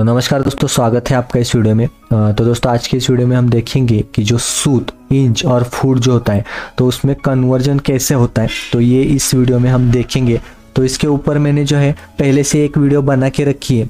तो नमस्कार दोस्तों, स्वागत है आपका इस वीडियो में। तो दोस्तों, आज के इस वीडियो में हम देखेंगे कि जो सूत, इंच और फूट जो होता है तो उसमें कन्वर्जन कैसे होता है तो ये इस वीडियो में हम देखेंगे। तो इसके ऊपर मैंने जो है, पहले से एक वीडियो बना के रखी है।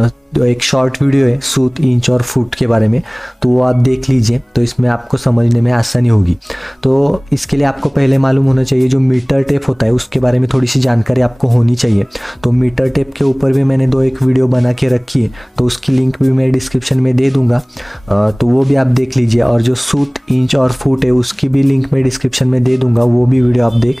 एक शॉर्ट वीडियो है सूत इंच और फुट के बारे में तो वो आप देख लीजिए। तो इसमें आपको समझने में आसानी होगी। तो इसके लिए आपको पहले मालूम होना चाहिए, जो मीटर टेप होता है, उसके बारे में थोड़ी सी जानकारी आपको होनी चाहिए। तो मीटर टेप के ऊपर भी मैंने दो एक वीडियो बना के रखी है तो उसकी लिंक भी मैं डिस्क्रिप्शन में दे दूँगा। तो वो भी आप देख लीजिए, और जो सूत इंच और फुट है, उसकी भी लिंक मैं डिस्क्रिप्शन में दे दूँगा, वो भी वीडियो आप देख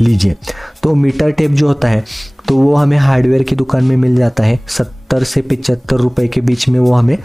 लीजिए। तो मीटर टेप जो होता है तो वो हमें हार्डवेयर की दुकान में मिल जाता है, सत्तर से पिचहत्तर रुपए के बीच में वो हमें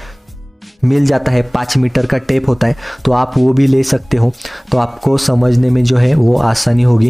मिल जाता है। पाँच मीटर का टेप होता है। तो आप वो भी ले सकते हो। तो आपको समझने में जो है वो आसानी होगी।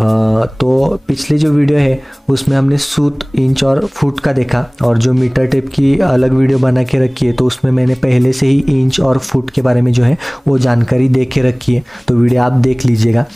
तो पिछले जो वीडियो है, उसमें हमने सूत, इंच और फुट का देखा और जो मीटर टेप की अलग वीडियो बना के रखी है तो उसमें मैंने पहले से ही इंच और फुट के बारे में जो है वो जानकारी दे के रखी है। तो वीडियो आप देख लीजिएगा।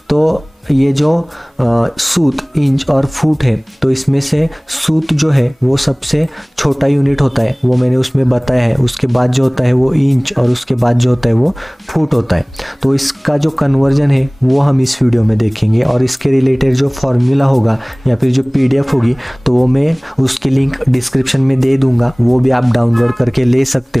तो ये जो सूत, इंच और फुट है तो इसमें से सूत जो है, वो सबसे छोटा यूनिट होता है। वो मैंने उसमें बताया है। उसके बाद जो होता है, वो इंच और उसके बाद जो होता है, वो फुट होता है। तो इसका जो कन्वर्जन है, वो हम इस वीडियो में देखेंगे। और इसके रिलेटेड जो फॉर्मूला होगा, या फिर जो पीडीएफ होगी तो वो मैं उसकी लिंक डिस्क्रिप्शन में दे दूँगा। वो भी आप डाउनलोड करके ले सकते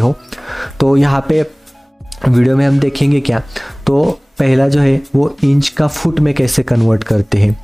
हो। तो यहाँ पे वीडियो में हम देखेंगे क्या? तो पहला जो है वो इंच का फुट में कैसे कन्वर्ट करते हैं?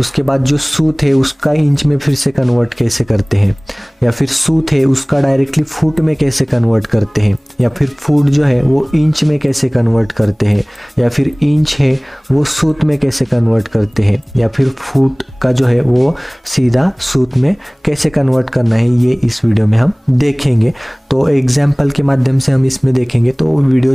उसके बाद जो सूत है उसका इंच में फिर से कन्वर्ट कैसे करते हैं? या फिर सूत है उसका डायरेक्टली फुट में कैसे कन्वर्ट करते हैं? या फिर फुट जो है, वो इंच में कैसे कन्वर्ट करते हैं? या फिर इंच है, वो सूत में कैसे कन्वर्ट करते हैं? या फिर फुट का जो है, वो सीधा सूत में कैसे कन्वर्ट करना है? ये इस वीडियो में हम देखेंगे। तो एग्ज़ाम्पल के माध्यम से हम इसमें देखेंगे। तो वीडियो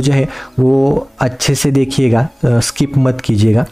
जो है, वो अच्छे से देखिएगा स्किप मत कीजिएगा।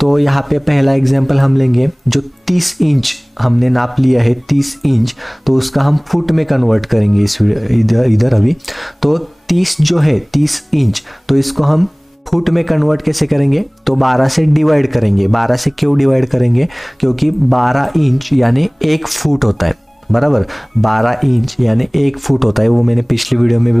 तो यहाँ पे पहला एग्ज़ाम्पल हम लेंगे जो 30 इंच हमने नाप लिया है 30 इंच तो उसका हम फुट में कन्वर्ट करेंगे इस इधर इधर अभी। तो 30 जो है 30 इंच तो इसको हम फुट में कन्वर्ट कैसे करेंगे? तो 12 से डिवाइड करेंगे। 12 से क्यों डिवाइड करेंगे? क्योंकि 12 इंच यानी एक फुट होता है, बराबर? 12 इंच यानी एक फुट होता है, वो मैंने पिछली वीडियो में भी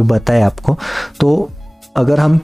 बताया आपको। तो अगर हम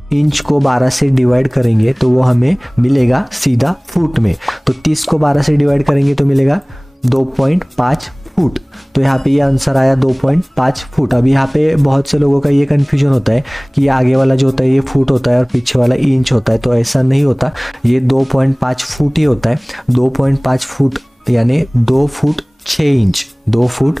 इंच को 12 से डिवाइड करेंगे तो वो हमें मिलेगा सीधा फुट में। तो 30 को 12 से डिवाइड करेंगे तो मिलेगा 2.5 फुट। तो यहाँ पे ये यह आंसर आया 2.5 फुट। अभी यहाँ पे बहुत से लोगों का ये कन्फ्यूज़न होता है कि आगे वाला जो होता है ये फुट होता है और पीछे वाला इंच होता है। तो ऐसा नहीं होता। ये 2.5 फुट ही होता है। 2.5 फुट यानी दो फुट छः इंच। दो फुट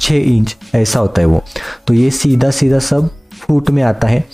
छः इंच ऐसा होता है वो। तो ये सीधा सीधा सब फुट में आता है।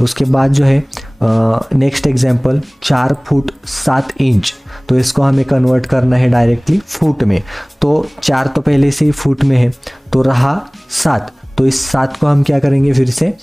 उसके बाद जो है नेक्स्ट एग्ज़ाम्पल चार फुट सात इंच। तो इसको हमें कन्वर्ट करना है डायरेक्टली फुट में। तो चार तो पहले से ही फुट में है तो रहा सात। तो इस सात को हम क्या करेंगे फिर से?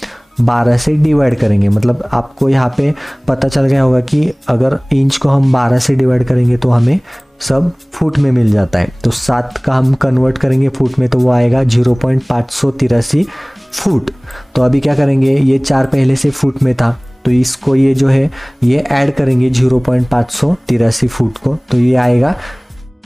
बारह से डिवाइड करेंगे। मतलब आपको यहाँ पे पता चल गया होगा कि अगर इंच को हम बारह से डिवाइड करेंगे तो हमें सब फुट में मिल जाता है। तो सात का हम कन्वर्ट करेंगे फुट में तो वो आएगा ज़ीरो पॉइंट पाँच सौ तिरासी फुट। तो अभी क्या करेंगे? ये चार पहले से फुट में था। तो इसको ये जो है, ये ऐड करेंगे ज़ीरो पॉइंट पाँच सौ तिरासी फुट को। तो ये आएगा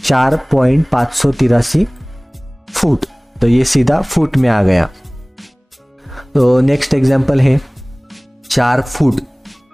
चार पॉइंट पाँच सौ तिरासी फुट। तो ये सीधा फुट में आ गया। तो नेक्स्ट एग्ज़ाम्पल है, चार फुट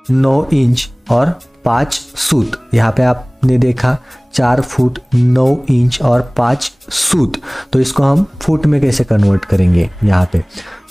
नौ इंच और पाँच सूत। यहाँ पे आपने देखा, चार फुट नौ इंच और पाँच सूत। तो इसको हम फुट में कैसे कन्वर्ट करेंगे? यहाँ पे।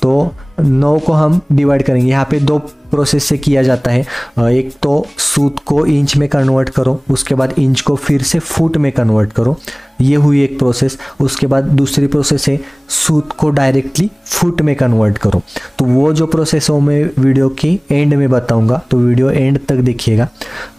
तो नौ को हम डिवाइड करेंगे। यहाँ पे दो प्रोसेस से किया जाता है। एक तो सूत को इंच में कन्वर्ट करो, उसके बाद इंच को फिर से फुट में कन्वर्ट करो। ये हुई एक प्रोसेस उसके बाद दूसरी प्रोसेस है, सूत को डायरेक्टली फुट में कन्वर्ट करो। तो वो जो प्रोसेस है, मैं वीडियो की एंड में बताऊँगा। तो वीडियो एंड तक देखिएगा।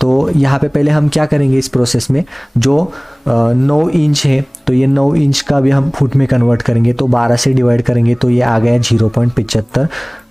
तो यहाँ पे पहले हम क्या करेंगे इस प्रोसेस में? जो नौ इंच है तो ये नौ इंच का भी हम फुट में कन्वर्ट करेंगे। तो बारह से डिवाइड करेंगे तो ये आ गया ज़ीरो पॉइंट पिचहत्तर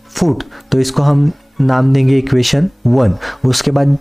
फुट तो इसको हम नाम देंगे इक्वेशन वन उसके बाद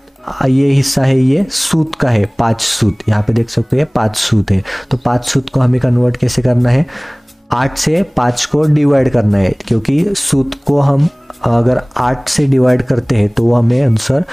ये हिस्सा है ये सूत का है, पाँच सूत. यहाँ पे देख सकते हैं पाँच सूत है. तो पाँच सूत को हमें कन्वर्ट कैसे करना है? आठ से पाँच को डिवाइड करना है, क्योंकि सूत को हम, अगर आठ से डिवाइड करते हैं तो वो हमें आंसर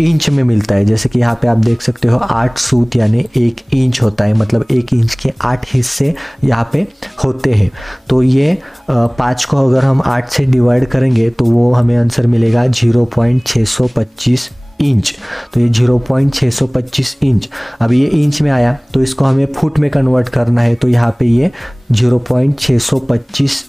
इंच में मिलता है। जैसे कि यहाँ पे आप देख सकते हो, आठ सूत यानी एक इंच होता है। मतलब एक इंच के आठ हिस्से यहाँ पे होते हैं। तो ये पाँच को अगर हम आठ से डिवाइड करेंगे तो वो हमें आंसर मिलेगा ज़ीरो पॉइंट छः सौ पच्चीस इंच। तो ये ज़ीरो पॉइंट छः सौ पच्चीस इंच। अब ये इंच में आया तो इसको हमें फुट में कन्वर्ट करना है। तो यहाँ पे ये ज़ीरो पॉइंट छः सौ पच्चीस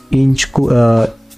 इंच को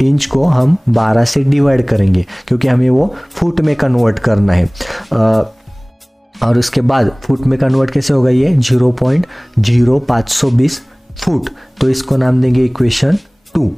इंच को हम 12 से डिवाइड करेंगे क्योंकि हमें वो फुट में कन्वर्ट करना है। आ, और उसके बाद फुट में कन्वर्ट कैसे होगा ये ज़ीरो पॉइंट ज़ीरो पाँच सौ बीस फुट तो इसको नाम देंगे इक्वेशन टू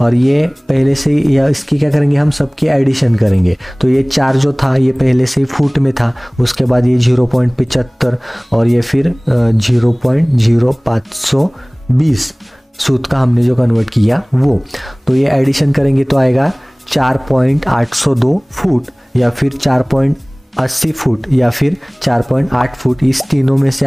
और ये पहले से या इसकी क्या करेंगे हम? सबकी एडिशन करेंगे। तो ये चार जो था ये पहले से ही फुट में था। उसके बाद ये ज़ीरो पॉइंट पिचहत्तर और ये फिर ज़ीरो पॉइंट ज़ीरो पाँच सौ बीस सूत का हमने जो कन्वर्ट किया वो। तो ये एडिशन करेंगे तो आएगा चार पॉइंट आठ सौ दो फुट या फिर चार पॉइंट अस्सी फुट या फिर चार पॉइंट आठ फुट। इस तीनों में से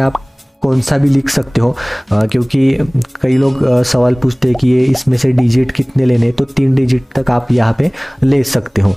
आप कौन सा भी लिख सकते हो आ, क्योंकि कई लोग आ, सवाल पूछते हैं कि ये इसमें से डिजिट कितने लेने तो तीन डिजिट तक आप यहाँ पे ले सकते हो।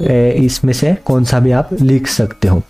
इसमें से कौन सा भी आप लिख सकते हो।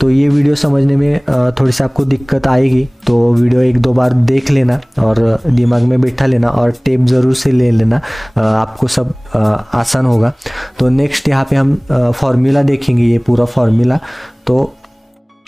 तो ये वीडियो समझने में थोड़ी सी आपको दिक्कत आएगी तो वीडियो एक दो बार देख लेना और दिमाग में बैठा लेना और टेप ज़रूर से ले लेना आपको सब आसान होगा। तो नेक्स्ट यहाँ पे हम फॉर्मूला देखेंगे, ये पूरा फॉर्मूला। तो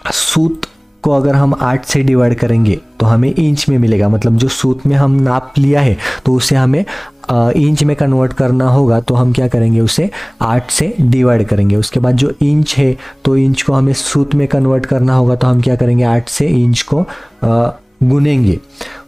सूत को अगर हम आठ से डिवाइड करेंगे तो हमें इंच में मिलेगा मतलब जो सूत में हम नाप लिया है तो उसे हमें इंच में कन्वर्ट करना होगा तो हम क्या करेंगे उसे आठ से डिवाइड करेंगे। उसके बाद जो इंच है तो इंच को हमें सूत में कन्वर्ट करना होगा तो हम क्या करेंगे? आठ से इंच को गुनेंगे।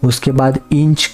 उसके बाद इंच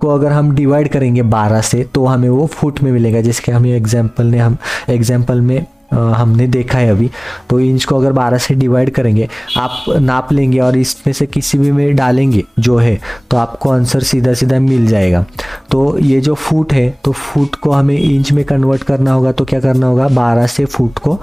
को अगर हम डिवाइड करेंगे 12 से तो हमें वो फुट में मिलेगा, जिसके हमें एग्ज़ाम्पल ने हम एग्ज़ाम्पल में हमने देखा है अभी। तो इंच को अगर 12 से डिवाइड करेंगे, आप नाप लेंगे और इसमें से किसी भी में डालेंगे जो है तो आपको आंसर सीधा सीधा मिल जाएगा। तो ये जो फुट है तो फुट को हमें इंच में कन्वर्ट करना होगा तो क्या करना होगा? 12 से फुट को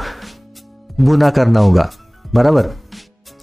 गुना करना होगा, बराबर?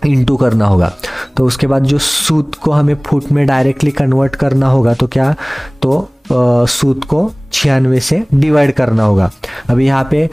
इंटू करना होगा। तो उसके बाद जो सूत को हमें फुट में डायरेक्टली कन्वर्ट करना होगा तो क्या? तो सूत को छियानवे से डिवाइड करना होगा। अभी यहाँ पे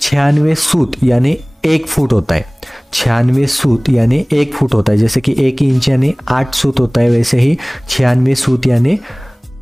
छियानवे सूत यानी एक फुट होता है। छियानवे सूत यानी एक फुट होता है, जैसे कि एक इंच यानी आठ सूत होता है, वैसे ही छियानवे सूत यानी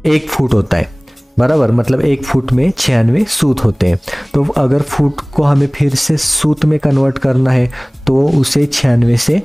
एक फुट होता है। बराबर मतलब एक फुट में छियानवे सूत होते हैं। तो अगर फुट को हमें फिर से सूत में कन्वर्ट करना है तो उसे छियानवे से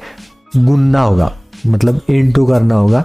गुनना होगा। मतलब इंटू करना होगा।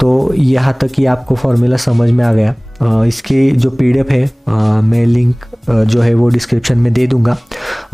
तो यहाँ तक ही आपको फॉर्मूला समझ में आ गया। इसकी जो पीडीएफ है मैं लिंक जो है वो डिस्क्रिप्शन में दे दूँगा।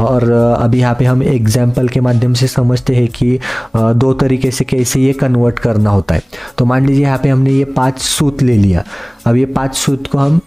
और अभी यहाँ पे हम एग्ज़ाम्पल के माध्यम से समझते हैं कि दो तरीके से कैसे ये कन्वर्ट करना होता है। तो मान लीजिए यहाँ पे हमने ये पाँच सूत ले लिया। अब ये पाँच सूत को हम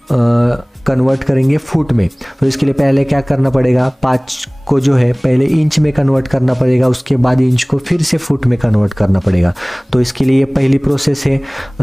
कन्वर्ट करेंगे फुट में। तो इसके लिए पहले क्या करना पड़ेगा? पाँच को जो है, पहले इंच में कन्वर्ट करना पड़ेगा, उसके बाद इंच को फिर से फुट में कन्वर्ट करना पड़ेगा। तो इसके लिए पहली प्रोसेस है।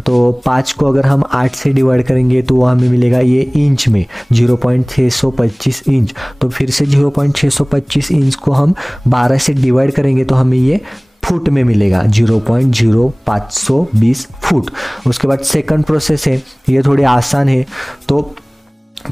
तो पाँच को अगर हम आठ से डिवाइड करेंगे तो वह हमें मिलेगा ये इंच में ज़ीरो पॉइंट छः सौ पच्चीस इंच तो फिर से ज़ीरो पॉइंट छः सौ पच्चीस इंच को हम बारह से डिवाइड करेंगे तो हमें ये फुट में मिलेगा ज़ीरो पॉइंट ज़ीरो पाँच सौ बीस फुट उसके बाद सेकंड प्रोसेस है। ये थोड़ी आसान है। तो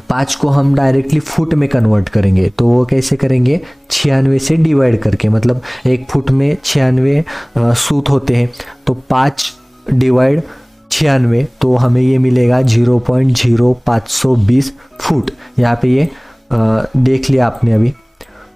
पाँच को हम डायरेक्टली फुट में कन्वर्ट करेंगे। तो वो कैसे करेंगे? छियानवे से डिवाइड करके मतलब एक फुट में छियानवे सूत होते हैं। तो पाँच डिवाइड छियानवे तो हमें ये मिलेगा ज़ीरो पॉइंट ज़ीरो पाँच सौ बीस फुट यहाँ पे ये आ, देख लिया आपने अभी।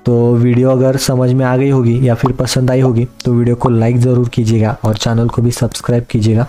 तो वीडियो अगर समझ में आ गई होगी या फिर पसंद आई होगी तो वीडियो को लाइक ज़रूर कीजिएगा और चैनल को भी सब्सक्राइब कीजिएगा।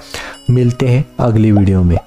मिलते हैं अगली वीडियो में।